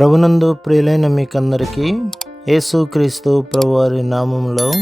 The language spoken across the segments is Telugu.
ప్రభునందు ప్రియులైన మీకందరికీ యేసుక్రీస్తు ప్రభువారి నామంలో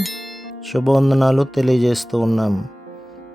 శుభవందనాలు తెలియజేస్తూ ఉన్నాం.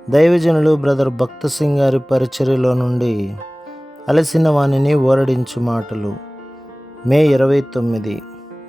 దైవజనులు బ్రదర్ భక్త సింగ్ గారి పరిచర్యలో నుండి అలసిన వాణిని ఓరడించు మాటలు. మే ఇరవై తొమ్మిది.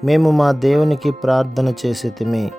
మేము మా దేవునికి ప్రార్థన చేసేతిమి.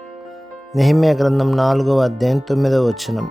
నిహిమ్య గ్రంథం నాలుగవ అధ్యాయం తొమ్మిదవ వచనం.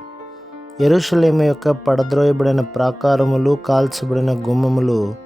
ఎరుషలేము యొక్క పడద్రోయబడిన ప్రాకారములు కాల్చబడిన గుమ్మములు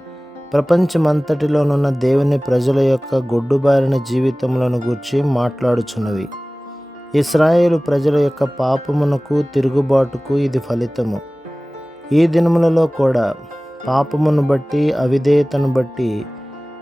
ప్రపంచమంతటిలోనున్న దేవుని ప్రజల యొక్క గొడ్డుబారిన జీవితములను గూర్చి మాట్లాడుచున్నవి. ఇస్రాయేలు ప్రజల యొక్క పాపమునకు తిరుగుబాటుకు ఇది ఫలితము. ఈ దినములలో కూడా పాపమును బట్టి అవిధేయతను బట్టి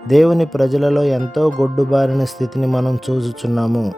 దేవుని ప్రజలలో ఎంతో గొడ్డుబారిన స్థితిని మనం చూచుచున్నాము.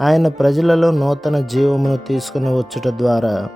ఆయన ప్రజలలో నూతన జీవమును తీసుకుని వచ్చుట ద్వారా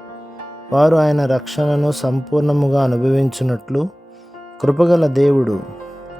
వారు ఆయన రక్షణను సంపూర్ణముగా అనుభవించినట్లు కృపగల దేవుడు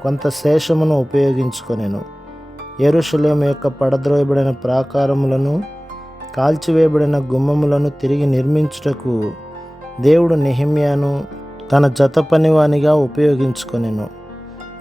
కొంత శేషమును ఉపయోగించుకొనెను. ఎరుషలేం యొక్క పడద్రోయబడిన ప్రాకారములను కాల్చివేయబడిన గుమ్మములను తిరిగి నిర్మించుటకు దేవుడు నిహిమ్యాను తన జత పనివానిగా ఉపయోగించుకొనెను.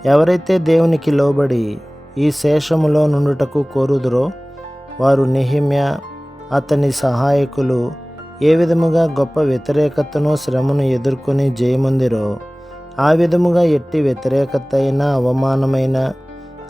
ఎవరైతే దేవునికి లోబడి ఈ శేషములో నుండుటకు కోరుదురో వారు నిహిమ్య అతని సహాయకులు ఏ విధముగా గొప్ప వ్యతిరేకతను శ్రమను ఎదుర్కొని జయముందిరో ఆ విధముగా ఎట్టి వ్యతిరేకత అయిన అవమానమైన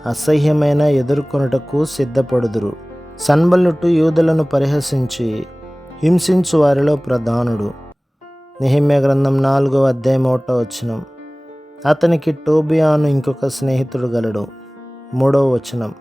అసహ్యమైన ఎదుర్కొనుటకు సిద్ధపడుదురు. సన్బల్లుటు యూదులను పరిహసించి హింసించు వారిలో ప్రధానుడు. నిహిమ్య గ్రంథం నాలుగవ అధ్యాయం ఒకటో వచనం. అతనికి టోబియాను ఇంకొక స్నేహితుడు గలడు. మూడవ వచనం.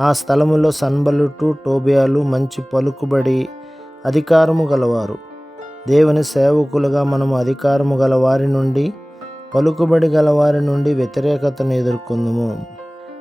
ఆ స్థలములో సన్బలుటు టోబియాలు మంచి పలుకుబడి అధికారము గలవారు. దేవుని సేవకులుగా మనము అధికారము గల వారి నుండి పలుకుబడి గల వారి నుండి వ్యతిరేకతను ఎదుర్కొందుము.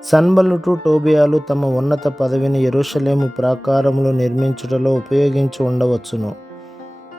సన్బలుటు టోబియాలు తమ ఉన్నత పదవిని ఎరుషలేము ప్రాకారములు నిర్మించుటలో ఉపయోగించి ఉండవచ్చును.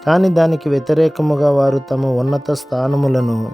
కానీ దానికి వ్యతిరేకముగా వారు తమ ఉన్నత స్థానములను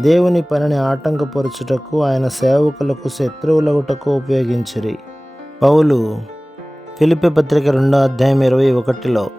దేవుని పనిని ఆటంకపరుచుటకు ఆయన సేవకులకు శత్రువులగుటకు ఉపయోగించిరి. పౌలు ఫిలిపి పత్రిక రెండో అధ్యాయం ఇరవై ఒకటిలో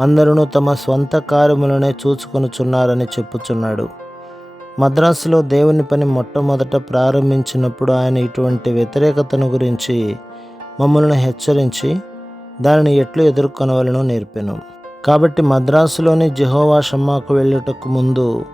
అందరూ తమ స్వంత కార్యములనే చూచుకొనుచున్నారని చెప్పుచున్నాడు. మద్రాసులో దేవుని పని మొట్టమొదట ప్రారంభించినప్పుడు ఆయన ఇటువంటి వ్యతిరేకతను గురించి మమ్మల్ని హెచ్చరించి దానిని ఎట్లు ఎదుర్కొనవలను నేర్పాను. కాబట్టి మద్రాసులోని జహోవా షమ్మాకు వెళ్ళుటకు ముందు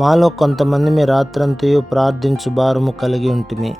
మాలో కొంతమంది మీ రాత్రంతయు ప్రార్థించు భారము కలిగి ఉంటిమి.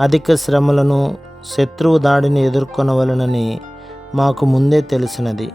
అధిక శ్రమలను శత్రువు దాడిని ఎదుర్కొనవలనని మాకు ముందే తెలిసినది.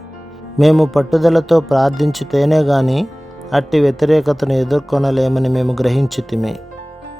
మేము పట్టుదలతో ప్రార్థించితేనే కానీ అట్టి వ్యతిరేకతను ఎదుర్కొనలేమని మేము గ్రహించితిమి.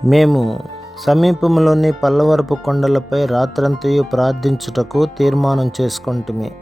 మేము సమీపంలోని పల్లవరపు కొండలపై రాత్రంతయు ప్రార్థించుటకు తీర్మానం చేసుకుంటుమి.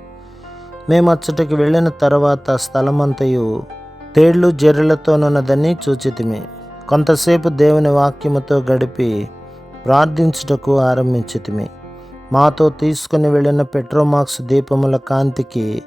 మేము అచ్చటికి వెళ్ళిన తర్వాత స్థలమంతయు తేళ్ళు జర్రెలతోనున్నదని చూచితిమి. కొంతసేపు దేవుని వాక్యముతో గడిపి ప్రార్థించుటకు ఆరంభించితిమి. మాతో తీసుకుని వెళ్ళిన పెట్రోమాక్స్ దీపముల కాంతికి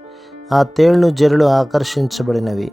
ఆ తేళ్ళు జరులు ఆకర్షించబడినవి.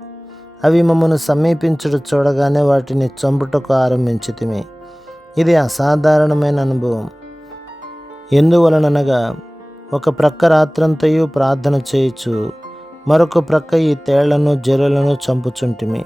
అవి మమ్మను సమీపించుడు చూడగానే వాటిని చంపుటకు ఆరంభించితిమి. ఇది అసాధారణమైన అనుభవం. ఎందువలననగా ఒక ప్రక్క రాత్రంతయు ప్రార్థన చేయొచ్చు మరొక ప్రక్క ఈ తేళ్ళను జర్రెలను చంపుచుంటిమి.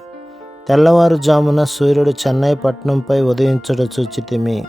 తెల్లవారుజామున సూర్యుడు చెన్నై పట్టణంపై ఉదయించడం చూచితిమి.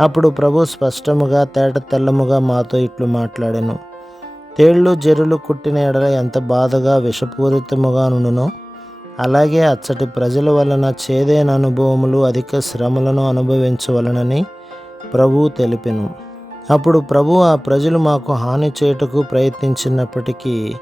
అప్పుడు ప్రభు స్పష్టముగా తేట తెల్లముగా మాతో ఇట్లు మాట్లాడాను. తేళ్ళు జరులు కుట్టిన ఎడల ఎంత బాధగా విషపూరితముగా నుండునో అలాగే అచ్చటి ప్రజల వలన చేదైన అనుభవములు అధిక శ్రమలను అనుభవించవలనని ప్రభువు తెలిపెను. అప్పుడు ప్రభు ఆ ప్రజలు మాకు హాని చేయుటకు ప్రయత్నించినప్పటికీ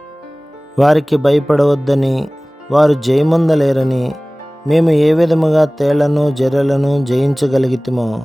వారికి భయపడవద్దని వారు జయమందలేరని మేము ఏ విధముగా తేళ్ళను జర్రలను జయించగలిగితమో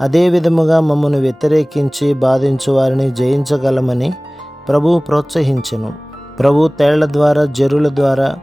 అదే విధముగా మమ్మను వ్యతిరేకించి బాధించు వారిని జయించగలమని ప్రభు ప్రోత్సహించెను. ప్రభు తేళ్ళ ద్వారా జరుల ద్వారా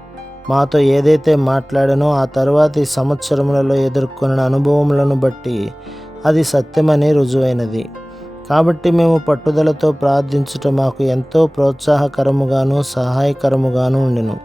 మాతో ఏదైతే మాట్లాడానో ఆ తర్వాతి సంవత్సరములలో ఎదుర్కొన్న అనుభవములను బట్టి అది సత్యమని రుజువైనది. కాబట్టి మేము పట్టుదలతో ప్రార్థించుట మాకు ఎంతో ప్రోత్సాహకరముగాను సహాయకరముగాను ఉండెను.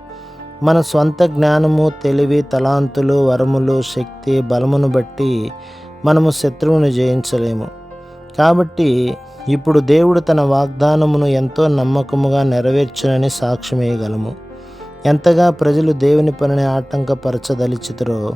మన స్వంత జ్ఞానము తెలివి తలాంతులు వరములు శక్తి బలమును బట్టి మనము శత్రువును జయించలేము. కాబట్టి ఇప్పుడు దేవుడు తన వాగ్దానమును ఎంతో నమ్మకముగా నెరవేర్చునని సాక్ష్యమేయగలము. ఎంతగా ప్రజలు దేవుని పనిని ఆటంకపరచదలిచితురో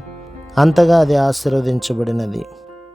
అంతగా అది ఆశీర్వదించబడినది.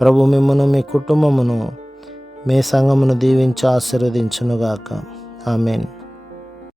ప్రభు మిమ్మను మీ కుటుంబమును మీ సంఘమును దీవించి ఆశీర్వదించునుగాక. ఆమెన్.